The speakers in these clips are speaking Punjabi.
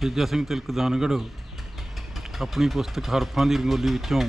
ਤੇਜਾ ਸਿੰਘ ਤਿਲਕਦਾਨਗੜ੍ਹ ਆਪਣੀ ਪੁਸਤਕ ਹਰਫਾਂ ਦੀ ਰੰਗੋਲੀ ਵਿੱਚੋਂ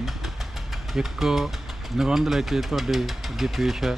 ਇੱਕ ਨਿਬੰਧ ਲੈ ਕੇ ਤੁਹਾਡੇ ਅੱਗੇ ਪੇਸ਼ ਹੈ,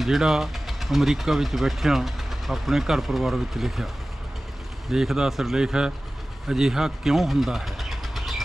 ਜਿਹੜਾ ਅਮਰੀਕਾ ਵਿੱਚ ਬੈਠਿਆਂ ਆਪਣੇ ਘਰ ਪਰਿਵਾਰ ਵਿੱਚ ਲਿਖਿਆ। ਲੇਖ ਦਾ ਸਿਰਲੇਖ ਹੈ, ਅਜਿਹਾ ਕਿਉਂ ਹੁੰਦਾ ਹੈ?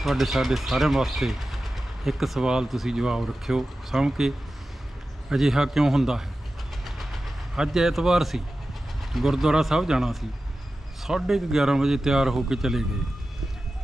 ਤੁਹਾਡੇ ਸਾਡੇ ਸਾਰਿਆਂ ਵਾਸਤੇ ਇੱਕ ਸਵਾਲ ਤੁਸੀਂ ਜਵਾਬ ਰੱਖਿਓ ਸਾਂਭ ਕੇ, ਅਜਿਹਾ ਕਿਉਂ ਹੁੰਦਾ ਹੈ? ਅੱਜ ਐਤਵਾਰ ਸੀ, ਗੁਰਦੁਆਰਾ ਸਾਹਿਬ ਜਾਣਾ ਸੀ। 11:30 ਵਜੇ ਤਿਆਰ ਹੋ ਕੇ ਚਲੇ ਗਏ।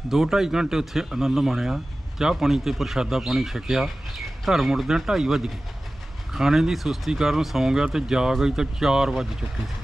ਦੋ ਢਾਈ ਘੰਟੇ ਉੱਥੇ ਆਨੰਦ ਮਾਣਿਆ, ਚਾਹ ਪਾਣੀ ਤੇ ਪ੍ਰਸ਼ਾਦਾ ਪਾਣੀ ਛਕਿਆ, ਘਰ ਮੁੜਦਿਆਂ 2:30 ਵੱਜ ਗਏ। ਖਾਣੇ ਦੀ ਸੁਸਤੀ ਕਾਰਨ ਸੌਂ ਗਿਆ ਤੇ ਜਾਗ ਗਈ ਤਾਂ 4 ਵੱਜ ਚੁੱਕੇ ਸੀ।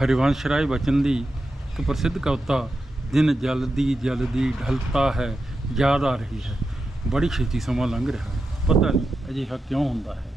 ਹਰਿਵੰਸ਼ ਰਾਏ ਬਚਨ ਦੀ ਇੱਕ ਪ੍ਰਸਿੱਧ ਕਵਿਤਾ, ਦਿਨ ਜਲਦੀ ਜਲਦੀ ਢਲਤਾ ਹੈ ਯਾਦ ਆ ਰਹੀ ਹੈ। ਬੜੀ ਛੇਤੀ ਸਮਾਂ ਲੰਘ ਰਿਹਾ ਹੈ। ਪਤਾ ਨਹੀਂ ਅਜਿਹਾ ਕਿਉਂ ਹੁੰਦਾ ਹੈ।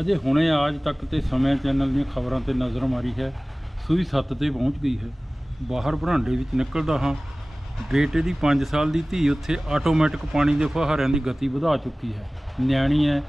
ਅਜੇ ਹੁਣੇ ਆਜ ਤੱਕ ਤੇ ਸਮੇਂ ਚੈਨਲ ਦੀਆਂ ਖਬਰਾਂ ਤੇ ਨਜ਼ਰ ਮਾਰੀ ਹੈ। ਸੂਈ ਸੱਤ ਤੇ ਪਹੁੰਚ ਗਈ ਹੈ। ਬਾਹਰ ਬਰਾਂਡੇ ਵਿੱਚ ਨਿਕਲਦਾ ਹਾਂ। ਬੇਟੇ ਦੀ 5 ਸਾਲ ਦੀ ਧੀ ਉੱਥੇ ਆਟੋਮੈਟਿਕ ਪਾਣੀ ਦੇ ਫੁਹਾਰਿਆਂ ਦੀ ਗਤੀ ਵਧਾ ਚੁੱਕੀ ਹੈ। ਨਿਆਣੀ ਹੈ।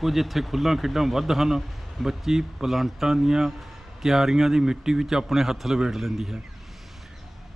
ਕੁਝ ਇੱਥੇ ਖੁੱਲਾਂ ਖੇਡਾਂ ਵੱਧ ਹਨ। ਬੱਚੀ ਪਲਾਂਟਾਂ ਦੀਆਂ ਕਿਆਰੀਆਂ ਦੀ ਮਿੱਟੀ ਵਿੱਚ ਆਪਣੇ ਹੱਥ ਲਵੇੜ ਲੈਂਦੀ ਹੈ।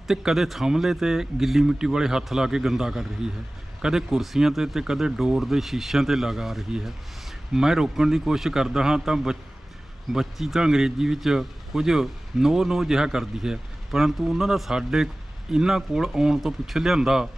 ਤੇ ਕਦੇ ਥੰਮਲੇ ਤੇ ਗਿੱਲੀ ਮਿੱਟੀ ਵਾਲੇ ਹੱਥ ਲਾ ਕੇ ਗੰਦਾ ਕਰ ਰਹੀ ਹੈ। ਕਦੇ ਕੁਰਸੀਆਂ ਤੇ ਤੇ ਕਦੇ ਡੋਰ ਦੇ ਸ਼ੀਸ਼ਿਆਂ ਤੇ ਲਗਾ ਰਹੀ ਹੈ। ਮੈਂ ਰੋਕਣ ਦੀ ਕੋਸ਼ਿਸ਼ ਕਰਦਾ ਹਾਂ ਤਾਂ ਬੱਚੀ ਤਾਂ ਅੰਗਰੇਜ਼ੀ ਵਿੱਚ ਕੁਝ ਨੋ ਨੋ ਜਿਹਾ ਕਰਦੀ ਹੈ, ਪਰੰਤੂ ਉਹਨਾਂ ਦਾ ਸਾਡੇ ਇਹਨਾਂ ਕੋਲ ਆਉਣ ਤੋਂ ਪਿੱਛੇ ਲਿਆਂਦਾ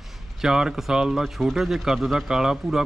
4 ਕੁ ਸਾਲ ਦਾ ਛੋਟੇ ਜਿਹੇ ਕੱਦ ਦਾ ਕਾਲਾ ਭੂਰਾ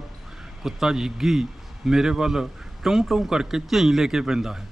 ਕੁੱਤਾ ਜਿੱਗੀ ਮੇਰੇ ਵੱਲ ਟੌਂ ਟੌਂ ਕਰਕੇ ਝਈ ਲੈ ਕੇ ਪੈਂਦਾ ਹੈ।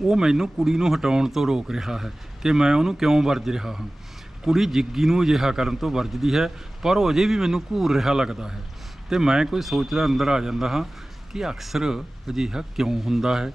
ਉਹ ਮੈਨੂੰ ਕੁੜੀ ਨੂੰ ਹਟਾਉਣ ਤੋਂ ਰੋਕ ਰਿਹਾ ਹੈ ਕਿ ਮੈਂ ਉਹਨੂੰ ਕਿਉਂ ਵਰਜ ਰਿਹਾ ਹਾਂ। ਕੁੜੀ ਜਿੱਗੀ ਨੂੰ ਅਜਿਹਾ ਕਰਨ ਤੋਂ ਵਰਜਦੀ ਹੈ, ਪਰ ਉਹ ਅਜੇ ਵੀ ਮੈਨੂੰ ਘੂਰ ਰਿਹਾ ਲੱਗਦਾ ਹੈ ਤੇ ਮੈਂ ਕੋਈ ਸੋਚਦਾ ਅੰਦਰ ਆ ਜਾਂਦਾ ਹਾਂ ਕਿ ਅਕਸਰ ਅਜਿਹਾ ਕਿਉਂ ਹੁੰਦਾ ਹੈ।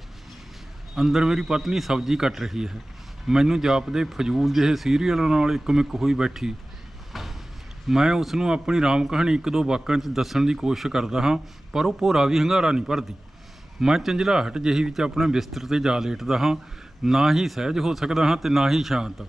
ਅੰਦਰ ਮੇਰੀ ਪਤਨੀ ਸਬਜ਼ੀ ਕੱਟ ਰਹੀ ਹੈ। ਮੈਨੂੰ ਜਾਪਦੇ ਫਜ਼ੂਲ ਜਿਹੇ ਸੀਰੀਅਲਾਂ ਨਾਲ ਇੱਕਮਿਕ ਹੋਈ ਬੈਠੀ। ਮੈਂ ਉਸ ਨੂੰ ਆਪਣੀ ਰਾਮ ਕਹਾਣੀ ਇੱਕ ਦੋ ਵਾਕਾਂ 'ਚ ਦੱਸਣ ਦੀ ਕੋਸ਼ਿਸ਼ ਕਰਦਾ ਹਾਂ, ਪਰ ਉਹ ਭੋਰਾ ਵੀ ਹੰਗਾਰਾ ਨਹੀਂ ਭਰਦੀ। ਮੈਂ ਚੰਜਲਾਹਟ ਜਿਹੀ ਵਿੱਚ ਆਪਣੇ ਬਿਸਤਰ ਤੇ ਜਾ ਲੇਟਦਾ ਹਾਂ। ਨਾ ਹੀ ਸਹਿਜ ਹੋ ਸਕਦਾ ਹਾਂ ਤੇ ਨਾ ਹੀ ਸ਼ਾਂਤ।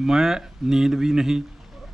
ਮੈਂ ਨੀਂਦ ਵੀ ਨਹੀਂ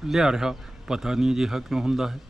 ਲਿਆ ਰਿਹਾ। ਪਤਾ ਨਹੀਂ ਅਜਿਹਾ ਕਿਉਂ ਹੁੰਦਾ ਹੈ।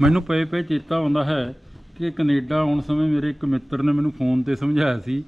ਮੈਨੂੰ ਪਏ ਪਏ ਚੇਤਾ ਆਉਂਦਾ ਹੈ ਕਿ ਕੈਨੇਡਾ ਆਉਣ ਸਮੇਂ ਮੇਰੇ ਇੱਕ ਮਿੱਤਰ ਨੇ ਮੈਨੂੰ ਫੋਨ ਤੇ ਸਮਝਾਇਆ ਸੀ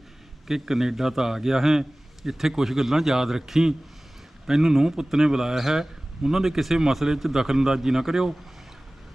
ਕਿ ਕੈਨੇਡਾ ਤਾਂ ਆ ਗਿਆ ਹੈ, ਇੱਥੇ ਕੁਝ ਗੱਲਾਂ ਯਾਦ ਰੱਖੀ। ਤੈਨੂੰ ਨੂੰਹ ਪੁੱਤ ਨੇ ਬੁਲਾਇਆ ਹੈ, ਉਹਨਾਂ ਦੇ ਕਿਸੇ ਮਸਲੇ 'ਚ ਦਖਲਅੰਦਾਜ਼ੀ ਨਾ ਕਰਿਓ।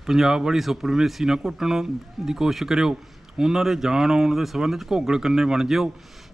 ਪੰਜਾਬ ਵਾਲੀ ਸੁਪਰਮੇਸੀ ਨਾ ਘੁੱਟਣ ਦੀ ਕੋਸ਼ਿਸ਼ ਕਰਿਓ। ਉਹਨਾਂ ਦੇ ਜਾਣ ਆਉਣ ਦੇ ਸੰਬੰਧ 'ਚ ਘੋਗਲ ਕੰਨੇ ਬਣ ਜਿਓ।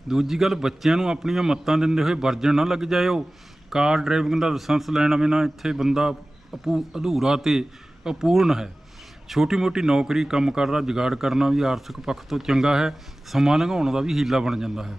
ਦੂਜੀ ਗੱਲ, ਬੱਚਿਆਂ ਨੂੰ ਆਪਣੀਆਂ ਮੱਤਾਂ ਦਿੰਦੇ ਹੋਏ ਵਰਜਣ ਨਾ ਲੱਗ ਜਾਇਓ। ਕਾਰ ਡਰਾਈਵਿੰਗ ਦਾ ਲਾਇਸੈਂਸ ਲੈਣ ਬਿਨਾਂ ਇੱਥੇ ਬੰਦਾ ਅਪੂ, ਅਧੂਰਾ ਤੇ ਅਪੂਰਨ ਹੈ। ਛੋਟੀ ਮੋਟੀ ਨੌਕਰੀ ਕੰਮ ਕਰਦਾ, ਜੁਗਾੜ ਕਰਨਾ ਵੀ ਆਰਥਿਕ ਪੱਖ ਤੋਂ ਚੰਗਾ ਹੈ, ਸਮਾਂ ਲੰਘਾਉਣ ਦਾ ਵੀ ਹੀਲਾ ਬਣ ਜਾਂਦਾ ਹੈ।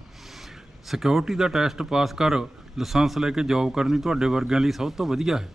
ਸਿਕਿਉਰਿਟੀ ਦਾ ਟੈਸਟ ਪਾਸ ਕਰ ਲਾਇਸੈਂਸ ਲੈ ਕੇ ਜੌਬ ਕਰਨੀ ਤੁਹਾਡੇ ਵਰਗਿਆਂ ਲਈ ਸਭ ਤੋਂ ਵਧੀਆ ਹੈ।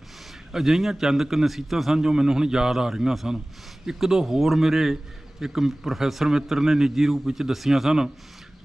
ਅਜਿਹੀਆਂ ਚੰਦ ਕੁ ਨਸੀਹਤਾਂ ਸਨ ਜੋ ਮੈਨੂੰ ਹੁਣ ਯਾਦ ਆ ਰਹੀਆਂ ਸਨ। ਇੱਕ ਦੋ ਹੋਰ ਮੇਰੇ ਇੱਕ ਪ੍ਰੋਫੈਸਰ ਮਿੱਤਰ ਨੇ ਨਿੱਜੀ ਰੂਪ ਵਿੱਚ ਦੱਸੀਆਂ ਸਨ,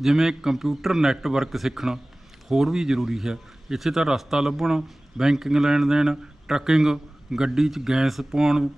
ਜਿਵੇਂ ਕੰਪਿਊਟਰ ਨੈਟਵਰਕ ਸਿੱਖਣਾ, ਹੋਰ ਵੀ ਜ਼ਰੂਰੀ ਹੈ। ਇੱਥੇ ਤਾਂ ਰਸਤਾ ਲੱਭਣਾ ਬੈਂਕਿੰਗ ਲੈਣ ਦੇਣ ਟਰੱਕਿੰਗ ਗੱਡੀ 'ਚ ਗੈਸ ਪਾਉਣ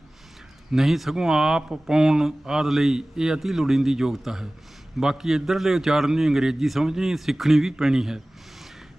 ਨਹੀਂ ਸਗੋਂ ਆਪ ਪਾਉਣ ਆਦ ਲਈ ਇਹ ਅਤੀ ਲੋੜੀਂਦੀ ਯੋਗਤਾ ਹੈ। ਬਾਕੀ ਇੱਧਰਲੇ ਉਚਾਰਨ ਦੀ ਅੰਗਰੇਜ਼ੀ ਸਮਝਣੀ, ਸਿੱਖਣੀ ਵੀ ਪੈਣੀ ਹੈ।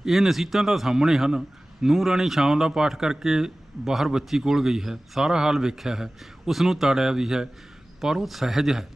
ਇਹ ਨਸੀਤਾਂ ਤਾਂ ਸਾਹਮਣੇ ਹਨ। ਨੂੰਹ ਰਾਣੀ ਸ਼ਾਮ ਦਾ ਪਾਠ ਕਰਕੇ ਬਾਹਰ ਬੱਚੀ ਕੋਲ ਗਈ ਹੈ। ਸਾਰਾ ਹਾਲ ਵੇਖਿਆ ਹੈ। ਉਸ ਨੂੰ ਤਾੜਿਆ ਵੀ ਹੈ, ਪਰ ਉਹ ਸਹਿਜ ਹੈ।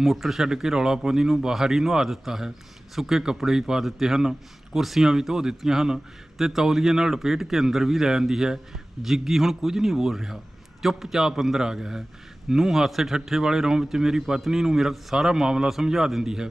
ਮੋਟਰ ਛੱਡ ਕੇ ਰੌਲਾ ਪਾਉਂਦੀ ਨੂੰ ਬਾਹਰ ਹੀ ਨਵਾ ਦਿੱਤਾ ਹੈ। ਸੁੱਕੇ ਕੱਪੜੇ ਵੀ ਪਾ ਦਿੱਤੇ ਹਨ, ਕੁਰਸੀਆਂ ਵੀ ਧੋ ਦਿੱਤੀਆਂ ਹਨ ਤੇ ਤੌਲੀਏ ਨਾਲ ਲਪੇਟ ਕੇ ਅੰਦਰ ਵੀ ਲੈ ਆਂਦੀ ਹੈ। ਜਿੱਗੀ ਹੁਣ ਕੁਝ ਨਹੀਂ ਬੋਲ ਰਿਹਾ। ਚੁੱਪਚਾਪ ਅੰਦਰ ਆ ਗਿਆ ਹੈ। ਨੂੰ ਹਾਸੇ ਠੱਠੇ ਵਾਲੇ ਰੌਂ ਵਿੱਚ ਮੇਰੀ ਪਤਨੀ ਨੂੰ ਮੇਰਾ ਸਾਰਾ ਮਾਮਲਾ ਸਮਝਾ ਦਿੰਦੀ ਹੈ।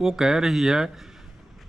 ਉਹ ਕਹਿ ਰਹੀ ਹੈ,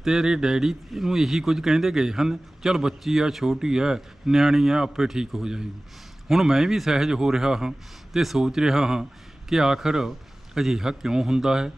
ਤੇਰੇ ਡੈਡੀ ਨੂੰ ਇਹੀ ਕੁਝ ਕਹਿੰਦੇ ਗਏ ਹਨ। ਚਲ ਬੱਚੀ ਆ, ਛੋਟੀ ਆ, ਨਿਆਣੀ ਆ, ਆਪੇ ਠੀਕ ਹੋ ਜਾਏਗੀ। ਹੁਣ ਮੈਂ ਵੀ ਸਹਿਜ ਹੋ ਰਿਹਾ ਹਾਂ ਤੇ ਸੋਚ ਰਿਹਾ ਹਾਂ ਕਿ ਆਖਰ ਅਜਿਹਾ ਕਿਉਂ ਹੁੰਦਾ ਹੈ?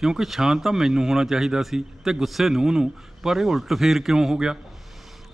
ਕਿਉਂਕਿ ਸ਼ਾਂਤ ਤਾਂ ਮੈਨੂੰ ਹੋਣਾ ਚਾਹੀਦਾ ਸੀ ਤੇ ਗੁੱਸੇ ਨੂੰ ਨੂੰ, ਪਰ ਇਹ ਉਲਟ ਫੇਰ ਕਿਉਂ ਹੋ ਗਿਆ?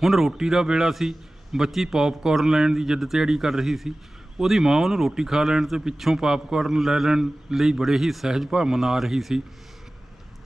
ਹੁਣ ਰੋਟੀ ਦਾ ਵੇਲਾ ਸੀ। ਬੱਚੀ ਪੌਪਕਾਰਨ ਲੈਣ ਦੀ ਜਿੱਦ ਤਿਆਰੀ ਕਰ ਰਹੀ ਸੀ। ਉਹਦੀ ਮਾਂ ਉਹਨੂੰ ਰੋਟੀ ਖਾ ਲੈਣ ਤੇ ਪਿੱਛੋਂ ਪੌਪਕਾਰਨ ਲੈ ਲੈਣ ਲਈ ਬੜੇ ਹੀ ਸਹਿਜ ਭਾਵ ਮਨਾ ਰਹੀ ਸੀ,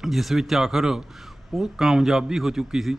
ਜਿਸ ਵਿੱਚ ਆਖਰ ਉਹ ਕਾਮਯਾਬੀ ਹੋ ਚੁੱਕੀ ਸੀ।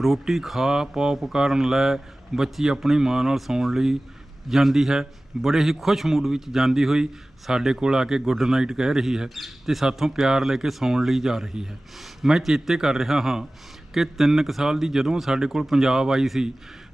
ਰੋਟੀ ਖਾ ਪੌਪਕਾਰਨ ਲੈ, ਬੱਚੀ ਆਪਣੀ ਮਾਂ ਨਾਲ ਸੌਣ ਲਈ ਜਾਂਦੀ ਹੈ। ਬੜੇ ਹੀ ਖੁਸ਼ ਮੂਡ ਵਿੱਚ ਜਾਂਦੀ ਹੋਈ ਸਾਡੇ ਕੋਲ ਆ ਕੇ ਗੁੱਡ ਨਾਈਟ ਕਹਿ ਰਹੀ ਹੈ ਤੇ ਸਾਥੋਂ ਪਿਆਰ ਲੈ ਕੇ ਸੌਣ ਲਈ ਜਾ ਰਹੀ ਹੈ। ਮੈਂ ਚੇਤੇ ਕਰ ਰਿਹਾ ਹਾਂ ਕਿ 3 ਕੁ ਸਾਲ ਦੀ ਜਦੋਂ ਸਾਡੇ ਕੋਲ ਪੰਜਾਬ ਆਈ ਸੀ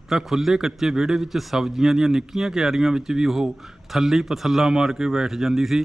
ਤਾਂ ਖੁੱਲੇ ਕੱਚੇ ਵਿਹੜੇ ਵਿੱਚ ਸਬਜ਼ੀਆਂ ਦੀਆਂ ਨਿੱਕੀਆਂ ਕਿਆਰੀਆਂ ਵਿੱਚ ਵੀ ਉਹ ਥੱਲੇ ਪਥੱਲਾ ਮਾਰ ਕੇ ਬੈਠ ਜਾਂਦੀ ਸੀ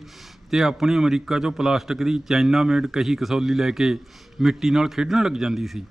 ਤੇ ਆਪਣੀ ਅਮਰੀਕਾ ਚੋਂ ਪਲਾਸਟਿਕ ਦੀ ਚਾਈਨਾ ਮੇਡ ਕਹੀ ਕਸੌਲੀ ਲੈ ਕੇ ਮਿੱਟੀ ਨਾਲ ਖੇਡਣ ਲੱਗ ਜਾਂਦੀ ਸੀ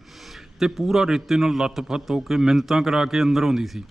ਤੇ ਪੂਰਾ ਰੇਤੇ ਨਾਲ ਲੱਤ-ਫੱਤ ਹੋ ਕੇ ਮਿੰਤਾਂ ਕਰਾ ਕੇ ਅੰਦਰ ਆਉਂਦੀ ਸੀ।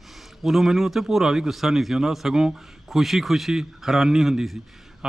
ਉਦੋਂ ਮੈਨੂੰ ਉੱਤੇ ਭੋਰਾ ਵੀ ਗੁੱਸਾ ਨਹੀਂ ਸੀ ਆਉਂਦਾ, ਸਗੋਂ ਖੁਸ਼ੀ-ਖੁਸ਼ੀ ਹੈਰਾਨੀ ਹੁੰਦੀ ਸੀ।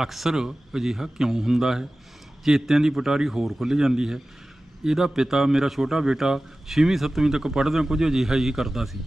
ਅਕਸਰ ਅਜਿਹਾ ਕਿਉਂ ਹੁੰਦਾ ਹੈ? ਚੇਤਿਆਂ ਦੀ ਪਟਾਰੀ ਹੋਰ ਖੁੱਲ ਜਾਂਦੀ ਹੈ। ਇਹਦਾ ਪਿਤਾ, ਮੇਰਾ ਛੋਟਾ ਬੇਟਾ 6ਵੀਂ 7ਵੀਂ ਤੱਕ ਪੜ੍ਹਦਿਆਂ ਕੁਝ ਅਜਿਹਾ ਹੀ ਕਰਦਾ ਸੀ।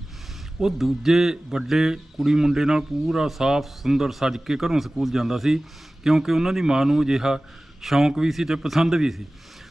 ਉਹ ਦੂਜੇ ਵੱਡੇ ਕੁੜੀ ਮੁੰਡੇ ਨਾਲ ਪੂਰਾ ਸਾਫ਼, ਸੁੰਦਰ ਸੱਜ ਕੇ ਘਰੋਂ ਸਕੂਲ ਜਾਂਦਾ ਸੀ, ਕਿਉਂਕਿ ਉਹਨਾਂ ਦੀ ਮਾਂ ਨੂੰ ਅਜਿਹਾ ਸ਼ੌਂਕ ਵੀ ਸੀ ਤੇ ਪਸੰਦ ਵੀ ਸੀ।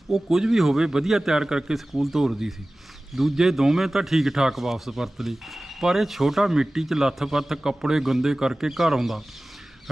ਉਹ ਕੁਝ ਵੀ ਹੋਵੇ, ਵਧੀਆ ਤਿਆਰ ਕਰਕੇ ਸਕੂਲ ਤੋਰਦੀ ਸੀ। ਦੂਜੇ ਦੋਵੇਂ ਤਾਂ ਠੀਕ ਠਾਕ ਵਾਪਸ ਪਰਤ ਲਈ ਪਰ ਇਹ ਛੋਟਾ ਮਿੱਟੀ 'ਚ ਲੱਥ-ਪੱਥ ਕੱਪੜੇ ਗੰਦੇ ਕਰਕੇ ਘਰ ਆਉਂਦਾ।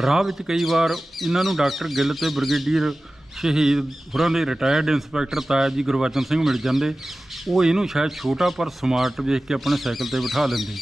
ਰਾਹ ਵਿੱਚ ਕਈ ਵਾਰ ਇਹਨਾਂ ਨੂੰ ਡਾਕਟਰ ਗਿੱਲ ਤੇ ਬ੍ਰਿਗੇਡੀਅਰ ਸ਼ਹੀਦ ਹੋਰਾਂ ਦੇ ਰਿਟਾਇਰਡ ਇੰਸਪੈਕਟਰ ਤਾਇਆ ਜੀ ਗੁਰਵਚਨ ਸਿੰਘ ਮਿਲ ਜਾਂਦੇ, ਉਹ ਇਹਨੂੰ ਸ਼ਾਇਦ ਛੋਟਾ ਪਰ ਸਮਾਰਟ ਵੇਖ ਕੇ ਆਪਣੇ ਸਾਈਕਲ ਤੇ ਬਿਠਾ ਲੈਂਦੇ,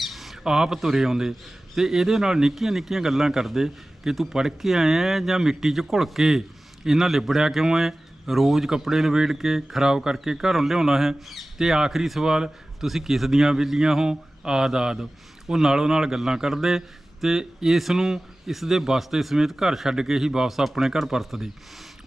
ਆਪ ਤੁਰੇ ਆਉਂਦੇ ਤੇ ਇਹਦੇ ਨਾਲ ਨਿੱਕੀਆਂ ਨਿੱਕੀਆਂ ਗੱਲਾਂ ਕਰਦੇ ਕਿ ਤੂੰ ਪੜ੍ਹ ਕੇ ਆਇਆ ਹੈ ਜਾਂ ਮਿੱਟੀ 'ਚ ਘੁਲ ਕੇ? ਇਹਨਾਂ ਲਿਬੜਿਆ ਕਿਉਂ ਹੈ? ਰੋਜ਼ ਕੱਪੜੇ ਲਵੇੜ ਕੇ, ਖਰਾਬ ਕਰਕੇ ਘਰੋਂ ਲਿਆਉਣਾ ਹੈ ਤੇ ਆਖਰੀ ਸਵਾਲ, ਤੁਸੀਂ ਕਿਸ ਦੀਆਂ ਬਿੱਲੀਆਂ ਹੋ? ਆਦ ਆਦ ਉਹ ਨਾਲੋਂ ਨਾਲ ਗੱਲਾਂ ਕਰਦੇ ਤੇ ਇਸ ਨੂੰ, ਇਸ ਦੇ ਬਸਤੇ ਸਮੇਤ ਘਰ ਛੱਡ ਕੇ ਹੀ ਵਾਪਸ ਆਪਣੇ ਘਰ ਪਰਤਦੇ।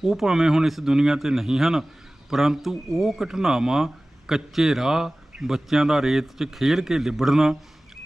ਉਹ ਭਾਵੇਂ ਹੁਣ ਇਸ ਦੁਨੀਆ ਤੇ ਨਹੀਂ ਹਨ, ਪਰੰਤੂ ਉਹ ਘਟਨਾਵਾਂ ਕੱਚੇ ਰਾਹ, ਬੱਚਿਆਂ ਦਾ ਰੇਤ 'ਚ ਖੇਲ ਕੇ ਲਿਬੜਨਾ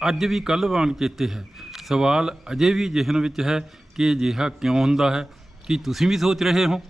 ਅੱਜ ਵੀ ਕੱਲ੍ਹ ਵਾਂਗ ਚੇਤੇ ਹੈ। ਸਵਾਲ ਅਜੇ ਵੀ ਜ਼ਿਹਨ ਵਿੱਚ ਹੈ ਕਿ ਅਜਿਹਾ ਕਿਉਂ ਹੁੰਦਾ ਹੈ, ਕੀ ਤੁਸੀਂ ਵੀ ਸੋਚ ਰਹੇ ਹੋ?